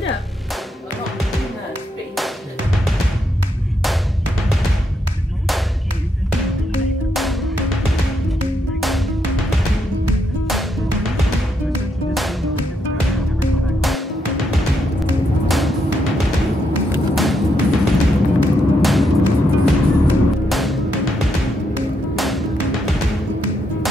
Sedap. Ada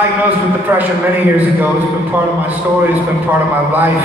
diagnosed with depression many years ago. It's been part of my story. It's been part of my life,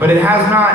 but it has not,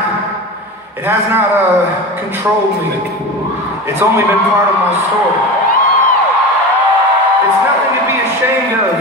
it has not uh, controlled me. It's only been part of my story. It's nothing to be ashamed of.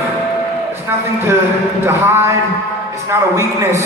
It's nothing to, to hide. It's not a weakness.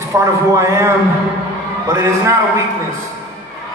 It's part of who I am, but it is not a weakness.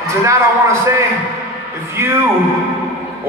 And to that I want to say, if you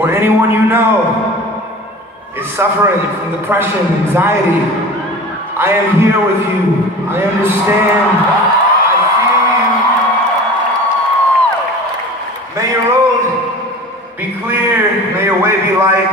or anyone you know is suffering from depression, anxiety, I am here with you. I understand. I feel you. May your road be clear. May your way be light.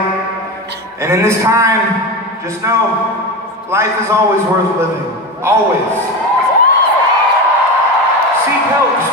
And in this time, just know life is always worth living. Always.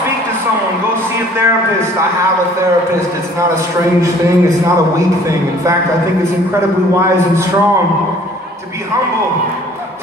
Speak to someone, go see a therapist. I have a therapist. It's not a strange thing, it's not a weak thing. In fact, I think it's incredibly wise and strong to be humble,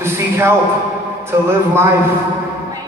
to seek help, to live life.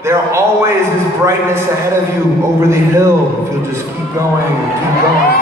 There always is brightness ahead of you over the hill if you'll just keep going keep going.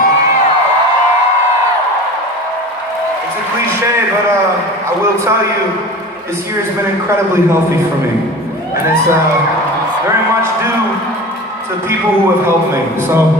It's a cliche, but uh, I will tell you, this year has been incredibly healthy for me. And it's uh, very much due to people who have helped me. So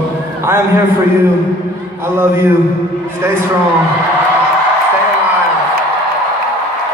I am here for you. I love you. Stay strong. Stay alive.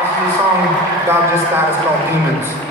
This is a song about just that. It's called Demons.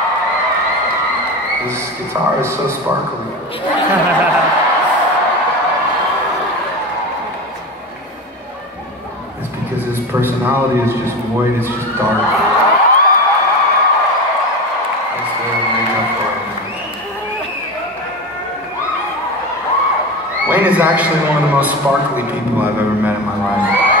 Is actually one of the most sparkly people I've ever met in my life.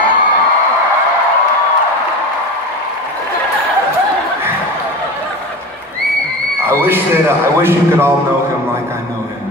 I wish that I wish you could all know him like I know him.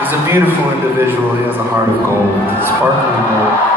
He's a beautiful individual. He has a heart of gold, sparkling gold.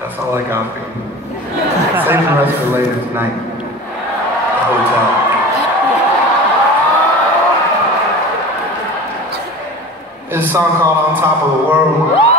That's all I got for you. Save the rest for later tonight. The hotel. This song called On Top of the World.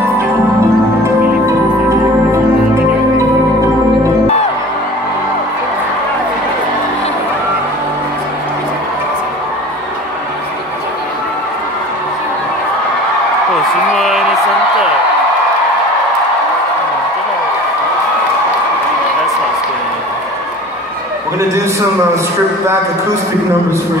some uh, stripped back acoustic numbers for you.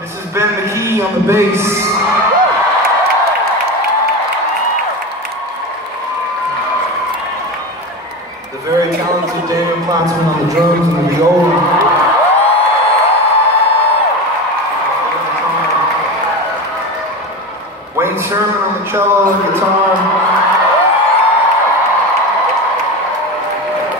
This is Ben McKee on the bass.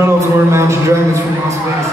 We're Imagine Dragons from Las Vegas,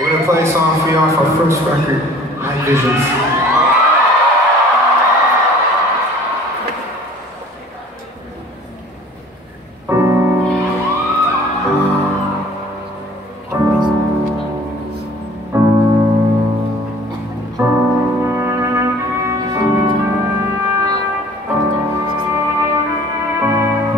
We're gonna play a song for y'all off our first record, Night Visions.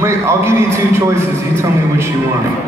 Wait, I'll give you two choices. You tell me which you want.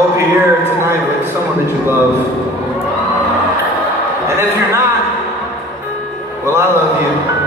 hope you're here tonight with someone that you love. And if you're not, well, I love you.